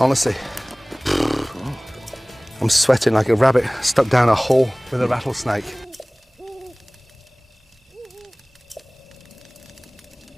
Honestly, I'm sweating like a rabbit stuck down a hole with a rattlesnake.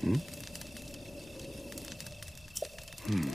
Hmm? Hmm.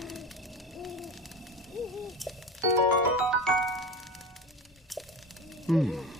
Hmm.